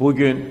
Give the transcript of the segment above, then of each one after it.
bugün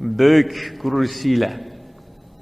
büyük gururuyla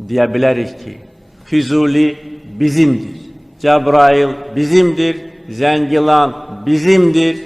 diyebiliriz ki Füzuli bizimdir. Cebrail bizimdir. Zengilan bizimdir.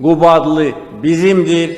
Gubadlı bizimdir.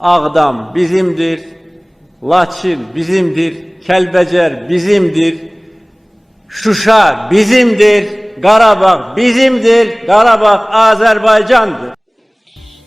Ağdam bizimdir. Laçin bizimdir. Kelbecer bizimdir. Şuşa bizimdir. Qarabağ bizimdir. Qarabağ Azerbaycandır.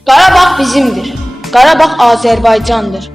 Qarabağ bizimdir. Qarabağ Azərbaycandır.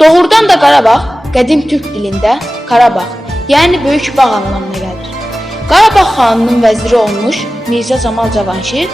Doğrudan da Qarabağ qədim türk dilində Qarabağ, yəni böyük bağ anlamına gəlir. Qarabağ xanının vəziri olmuş Mirzə Camal Cavanşir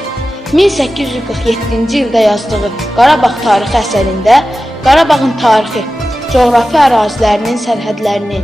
1847-ci ildə yazdığı Qarabağ tarixi əsərində Qarabağın tarixi, coğrafi ərazilərinin sərhədlərinin,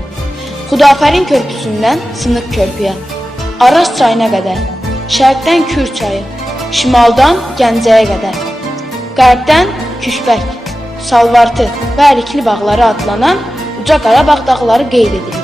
Xudafərin körpüsündən Sınıq körpüyə, Araz çayına qədər, şərqdən Kür çayı, şimaldan Gəncəyə qədər, qərbdən Küşbək, Salvartı və Ərikli bağları adlanan uca Qarabağ dağları qeyd edilir.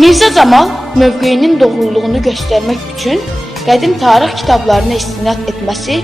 Mirzə Camal mövqeyinin doğruluğunu göstərmək üçün qədim tarix kitablarına istinad etməsi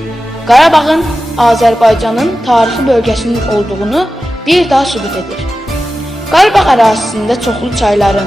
Qarabağın Azərbaycanın tarixi bölgəsinin olduğunu bir daha sübut edir. Qarabağ ərazisində çoxlu çayların,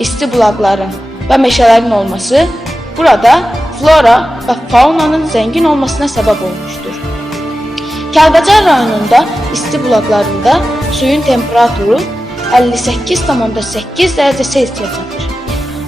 isti bulaqların və meşələrin olması burada flora və faunanın zəngin olmasına səbəb olmuşdur. Kəlbəcər rayonunda isti bulaqlarında suyun temperaturu 58,8 dərəcə Selsiyə çatır.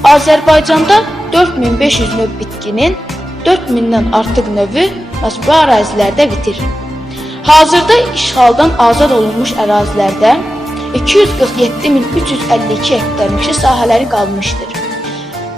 Azərbaycanda 4500 növ bitkinin 4000-dən artıq növü məhz bu ərazilərdə bitir. Hazırda işğaldan azad olunmuş ərazilərdə 247352 hektar meşə sahələri qalmışdır.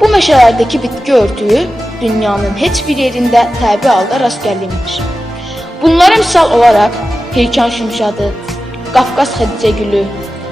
Bu meşələrdəki bitki örtüyü dünyanın heç bir yerində təbii halda rast gəlinmir. Bunlara misal olaraq Hirkan şümşadı, Qafqaz xədicə gülü,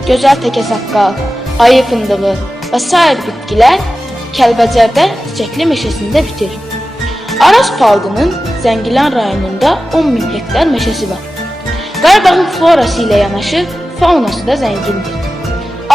gözəl təkəsaqqal, ayı fındığı və sair bitkilər Kəlbəcərdə çiçəkli meşəsində bitir. Araz Palıdının Zəngilan rayonunda 10 min hektar meşəsi var. Qarabağın florası ilə yanaşı faunası da zəngindir.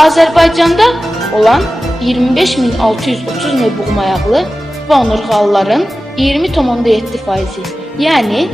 Azərbaycanda olan 25630 növ buğmayaqlı və onurğalıların 20,7 faizi, yəni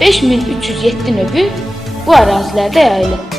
5307 növü bu ərazilərdə yayılıb.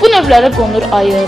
Bu növlərə qonur ayı,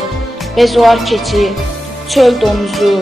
bezuar keçi, çöl domuzu,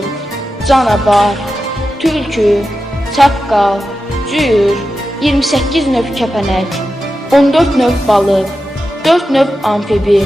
canavar, tülkü, çaqqal, cüyür, 28 növ kəpənək, 14 növ balıq, 4 növ amfibi,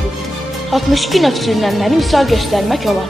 62 növ sürünənləri misal göstərmək olar.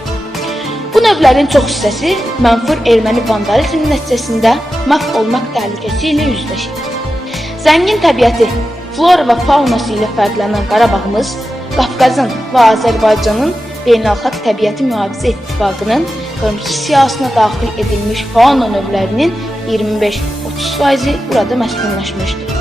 Bu növlərin çox hissəsi mənfur erməni vandalizmi nəticəsində məhv olmaq təhlükəsi ilə üzləşir. Zəngin təbiəti, flora və faunası ilə fərqlənən Qarabağımız Qafqazın və Azərbaycanın Beynəlxalq Təbiəti Mühafizə İttifaqının qırmızı siyahısına daxil edilmiş fauna növlərinin 25-30%-i burada məskunlaşmışdır.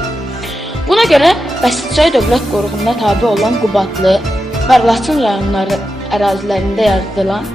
Buna görə Bəsitçay Dövlət Qoruğuna tabe olan Qubadlı və Laçın rayonları ərazilərində yaradılan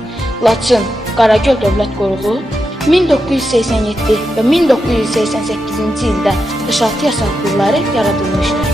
Laçın Qaragöl Dövlət Qoruğu 1987 və 1988-ci ildə inşaatı yasaklıqları yaradılmışdır.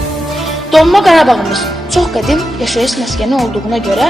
Donma Qarabağımız çox qədim yaşayış məskəni olduğuna görə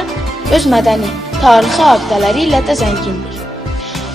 öz mədəni, tarixi abidələri ilə də zəngindir.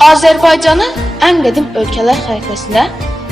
Azərbaycanı ən qədim ölkələr xəritəsinə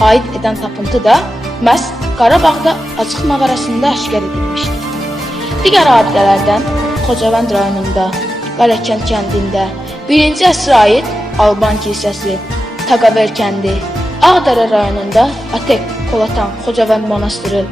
aid edən tapıntı da məhz Qarabağda Açıq mağarasında aşkar edilmişdir. Digər abidələrdən Xocavənd rayonunda, Qarəkənd kəndində 1-ci əsrə aid Alban kilsəsi, Taqaver kəndi, Ağdərə rayonunda Atek, Kolatan, Xocavənd monastırı,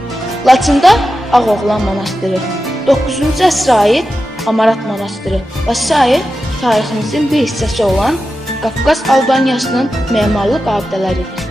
Laçında Ağoğlan monastırı, 9-cu əsrə aid Amarat monastırı və sair tariximizin bir hissəsi olan Qafqaz Albaniyasının memarlıq abidələridir.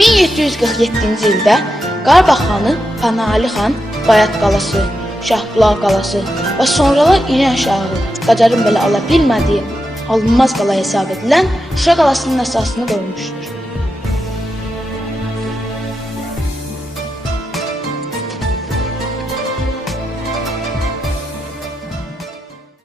1747-ci ildə Qarabağ xanı Pənahəli xan Bayat qalası, Şahbulaq qalası və sonralar İran şahı Qacarın belə ala bilmədiyi alınmaz qala hesab edilən Şuşa qalasının əsasını qoymuşdur.